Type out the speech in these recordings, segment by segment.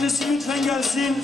Annesi lütfen gelsin.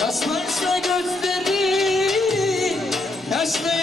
Kaslarsa gözleri, yaşlı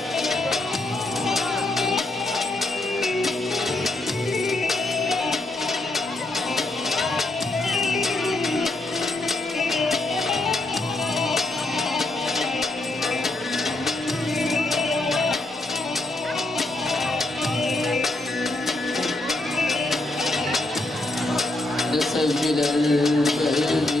sevgiler verdi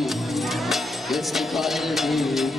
Geçti kalbim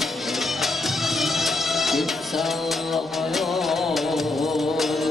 Kimse anlamıyor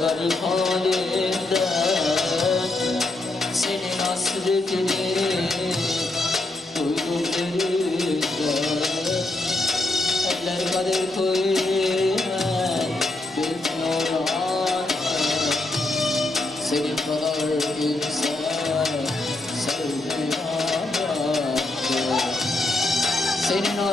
garip halimden Senin hasretini duydum derinden Eller kader koyuyor.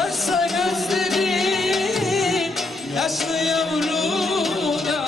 Yaşarsa gözlerin yaşlı yavruna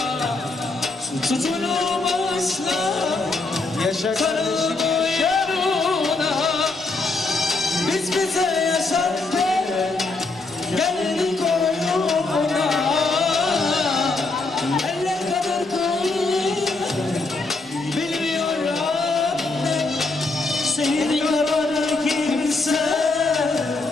Tutunu başla. Yaşa sarıl bu yaruna Biz bize yaşattık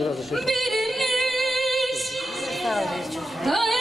Biraz da şey. Birimiz. Sağ ol.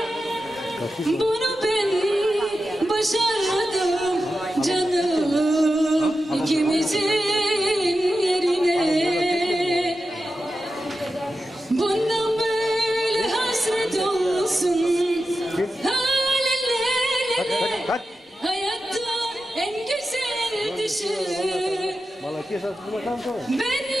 Benli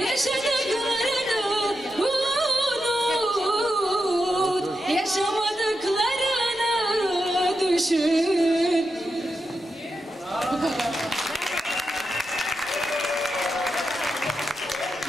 yaşadıklarını unut, yaşamadıklarını düşün.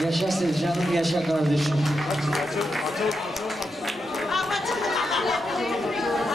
Yaşa Sevcan'ım, yaşa kardeşim.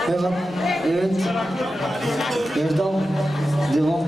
Devam. Evet. Devam. Devam.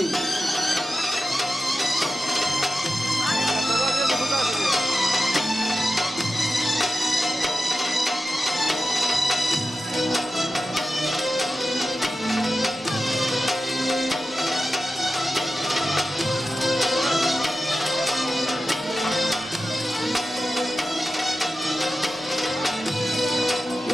Thank you.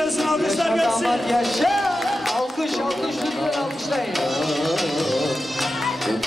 Gelsin, alkışlar gelsin. yaşa. Alkış alkış lütfen alkışlayın.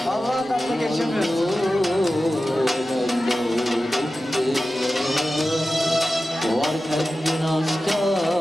Allah'a tatlı geçemiyoruz. Varken gün aşka